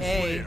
Hey.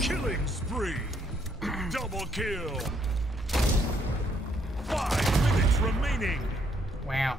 Killing spree. Double kill. Five minutes remaining. Wow.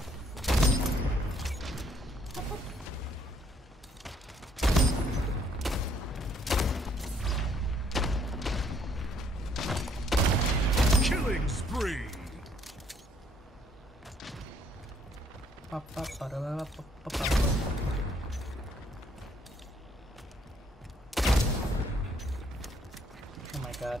God.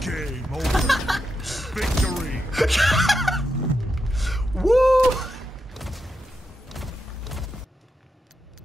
Game over. Victory. Woo!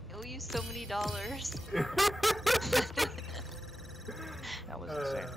I owe you so many dollars. That was Uh, insane.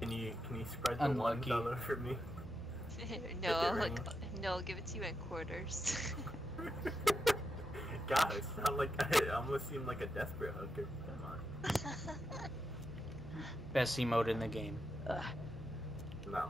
can you can you spread the one Unlucky. dollar for me? no, Did I'll, ring like, it? no, I'll give it to you in quarters. God, it sound like I almost seem like a desperate hooker. Come on. Best emote in the game. Ugh. No.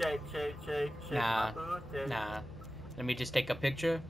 Shake, shake, shake, shake Nah, booty. Nah. Let me just take a picture.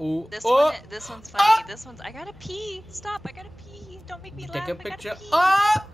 Ooh. this oh! one, this one's funny. Ah! This one's. I gotta pee. Stop! I gotta pee. Don't make me laugh. Take a picture. gotta. Ah!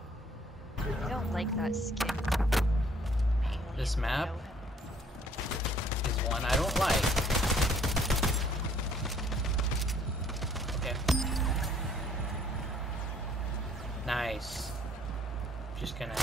I don't like that skin. This map? I know him. Is one I don't like. Nice. Just gonna.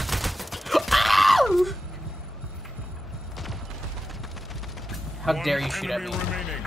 How One dare you shoot at me? enemy remaining.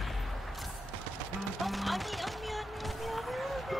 Oh, on me, on me, on me, on me, on me, on me.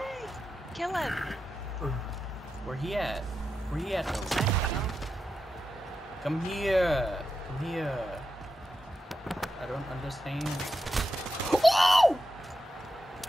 Kill him. Where he at? Where he at? Though? Come here. Come here. I don't understand. Oh!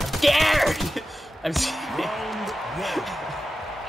I'm scared! I'm scared. Round one.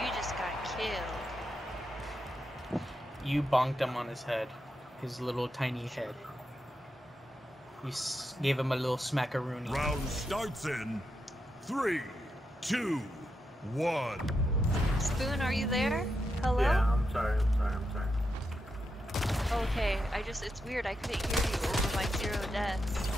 You just got killed. You bonked him on his head. His little tiny head. You s- gave him a little smackaroony. Round starts in three, two, one. Spoon, are you there? Hello? Yeah, I'm sorry, I'm sorry, I'm sorry. Okay, I just, it's weird. I couldn't hear you over my zero deaths.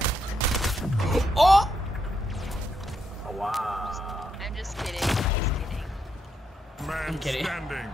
Oh! Oh, wow. I'm just kidding. I'm just kidding. Man I'm kidding. standing.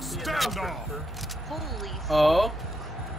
Stand off. holy Oh,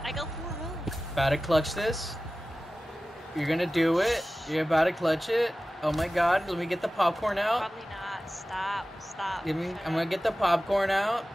I got four hooks. about to clutch this. You're gonna do it. You're about to clutch it. Oh my god, let me get the popcorn out. Probably not. Stop. Stop. Give me, Shut I'm gonna get the popcorn out.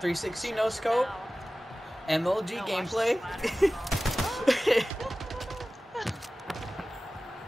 360 no scope. Now. MLG No, watch gameplay.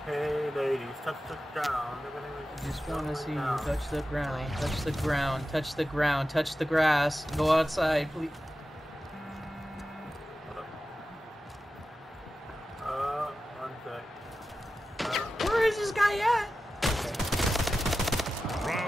Hey, ladies, touch the ground. Just wanna see you touch the ground, touch the ground, touch the ground, touch the grass. Go outside, please. Uh, one sec. Uh, Where is this guy at?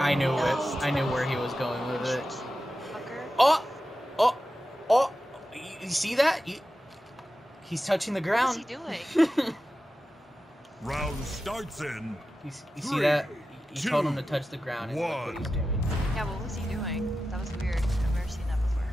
I knew it. I knew where he was going with it. Oh, oh, oh! You, you see that? You, he's touching the ground. is he doing? Round starts in you, s- you see that? You told him to touch the ground, and look what he's doing. Yeah, what was he doing? That was weird. I've never seen that before.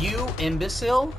You imbecile!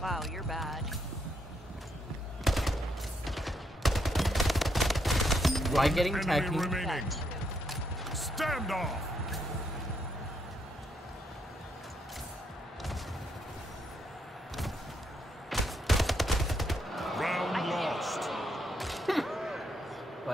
Wow, you're bad. Like getting enemy tagged. remaining. Bad too. Stand off.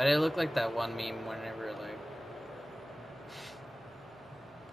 It look like that one meme whenever like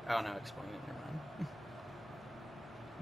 I don't know, explain it, never mind.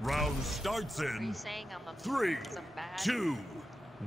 Round starts in saying I'm a three, I'm bad? two,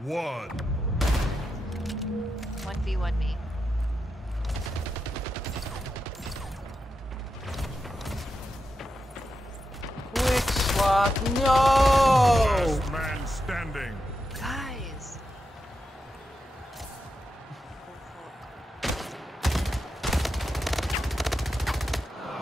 one. One v one me. Quick slot. No! Last man standing. Guys.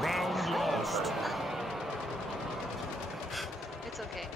Round lost. It's okay.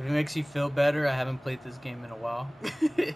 If it makes you feel better, I haven't played this game in a while.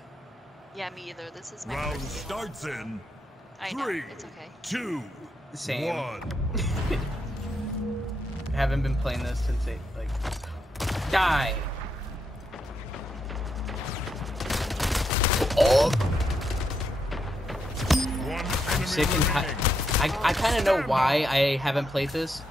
Yeah, me either. This is my Round first game. starts in I know. three, It's okay. two, Same. one. I haven't been playing this since it like die. Oh, One enemy sick and ti- remaining. I I kind of know why I haven't played this.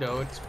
No, it's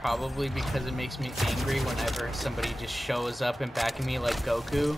probably because it makes me angry whenever somebody just shows up and back at me like Goku,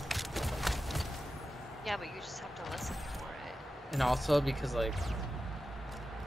Yeah, but you just have to listen for it. and also because like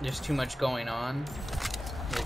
there's too much going on. Like,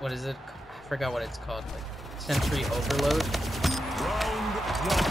what is it? I forgot what it's called. Like sensory overload. Round one.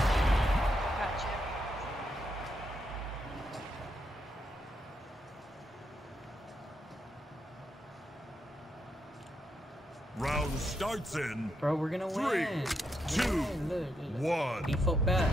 Gotcha. Round starts in Bro, we're gonna Three, win. two, Win, look, look, look. one. Default bat.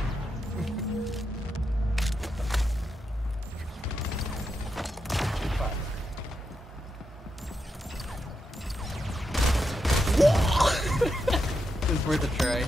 it's worth a try.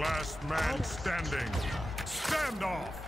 Last man standing. Stand off.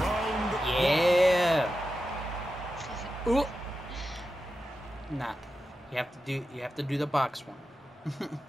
Round Yeah. Ooh. Nah. You have to do. You have to do the box one.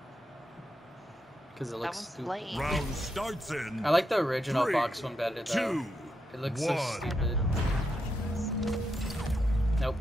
Because it looks stupid. lame. round starts in I like the original Three, box one better though. two, It looks so one. I stupid. don't know. Nope.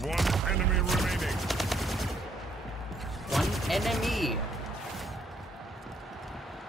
one enemy remaining. One enemy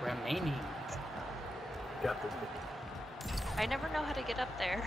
remaining. Got this. I never know how to get up there.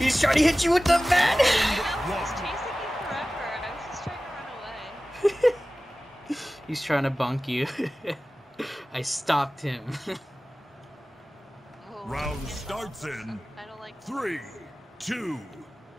He's trying to hit you with the bat. I know, he's chasing me forever, and I was just trying to run away. He's trying to bunk you. I stopped him. Oh, Round starts in I don't like three, two,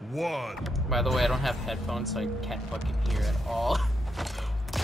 one. By the way, I don't have headphones, so I can't fucking hear at all.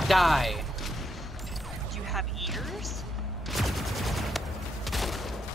Die. Do you have ears?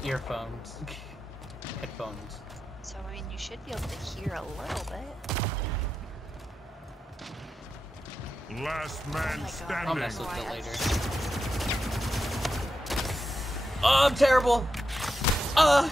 Earphones. Headphones. So I mean, you should be able to hear a little bit. Last Oh man my God. standing. I'll mess with Why it later. Oh, I'm terrible. Uh.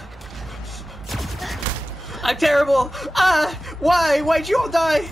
I'm terrible. Ah, why? Why'd you all die?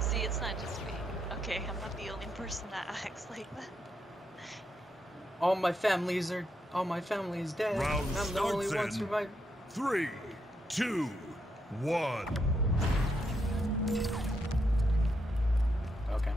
See, it's not just me. Okay, I'm not the only person that acts like that. All my families are. All my family is dead. Round I'm the only starts one in- surviving. Three, two, one. Okay.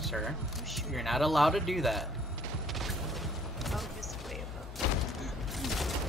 Sir, You shoot. you're not allowed to do that. Oh, just.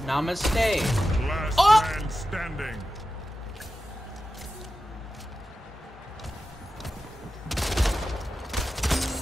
Namaste. Last Oh! Standing.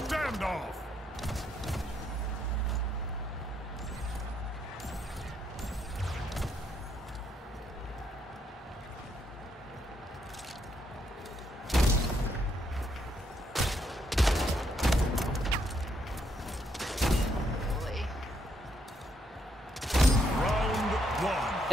Stand off.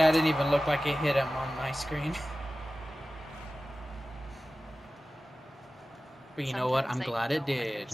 That didn't even look like it hit him on my screen. but you know what? I'm Sometimes I glad it did.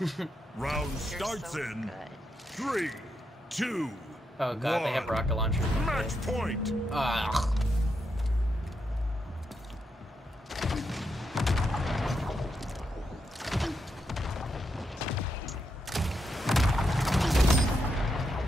Round You're starts so in good. three, two, oh god, they have One. rocket launchers. don't match point. Ugh.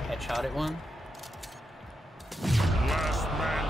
Headshot at one.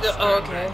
Last man oh, okay.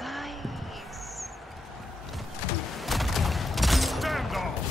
Guys. Stand off.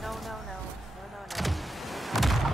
No, no, no. No, no, no.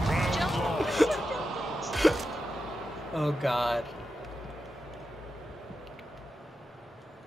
Round Jump. lost. Oh god.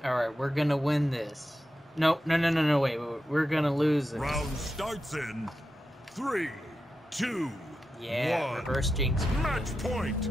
Alright, we're gonna win this. No, no, no, no, no, wait. We're gonna lose this. Round starts in three, two, Yeah, one. reverse jinx. match point.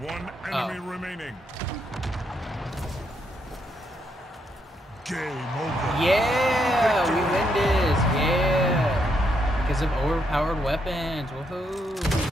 One enemy Oh. remaining. Game over. Yeah, we win this. Yeah, because of overpowered weapons. Woohoo!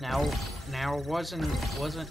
Now, now it wasn't wasn't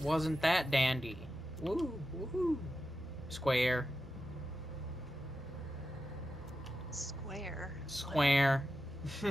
wasn't that dandy? Woo, woohoo! Square, Square. square.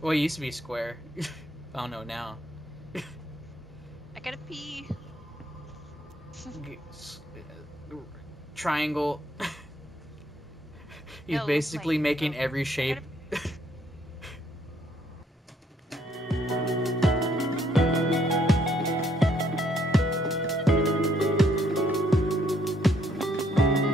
well, it used to be square. oh no, now. I gotta pee. Triangle. He's No, basically like, making no. every shape